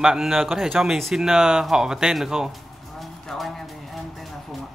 Bạn ờ, có thể cho mình xin ờ, họ và tên được không? Vâng, chào anh em thì em tên là Phùng ạ.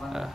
Vâng, Ờ.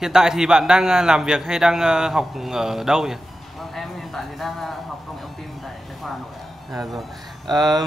Hiện tại thì bạn đang làm việc hay đang học ở đâu nhỉ? vâng em hiện tại thì đang học công nghệ thông tin tại Bách Khoa Hà Nội ạ. À rồi. Ờ,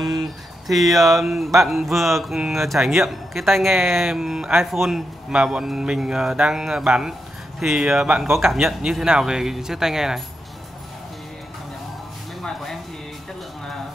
thì bạn vừa ừ, trải nghiệm cái tai nghe iPhone mà bọn mình đang bán thì bạn có cảm nhận như thế nào về chiếc tai nghe này? Thì cảm nhận bên ngoài của em thì chất lượng là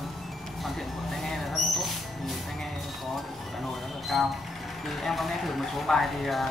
hoàn thiện của tai nghe là rất tốt. Thì tai nghe có độ đàn hồi rất là cao. Thì em có nghe thử một số bài thì ờ,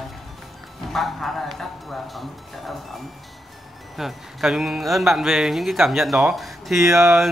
bác khá là chắc và ấm, chất âm ấm. Cảm ơn bạn về những cái cảm nhận đó. Thì ờ,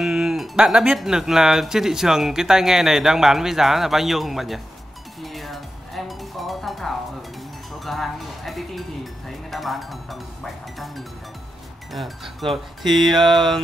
bạn đã biết được là trên thị trường cái tai nghe này đang bán với giá là bao nhiêu không bạn nhỉ? Thì ờ, em cũng có tham khảo ở số cửa hàng của FPT thì thấy người ta bán khoảng tầm 7 800 nghìn gì đấy. À, rồi thì uh,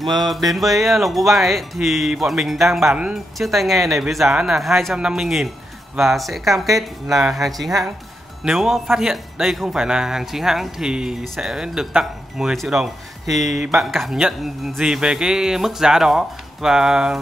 mà đến với ờ, Lộc Mobile ấy thì bọn mình đang bán chiếc tai nghe này với giá là 250.000 và sẽ cam kết là hàng chính hãng. Nếu phát hiện đây không phải là hàng chính hãng thì sẽ được tặng 10 triệu đồng. Thì bạn cảm nhận gì về cái mức giá đó và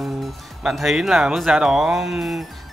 bạn thấy là mức giá đó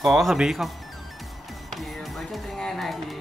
có hợp lý không? thì với chiếc tai nghe này thì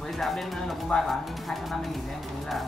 với giá bên Lộc Mobile bán 250 nghìn em thấy là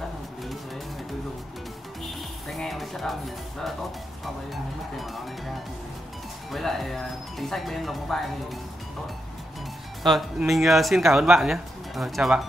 rất hợp lý với người tiêu dùng thì tai nghe với chất âm thì rất là tốt so với mức tiền của nó này ra thì với lại à, chính sách bên lồng Mobile thì tốt Rồi, mình à, xin cảm ơn bạn nhé. ờ, chào bạn.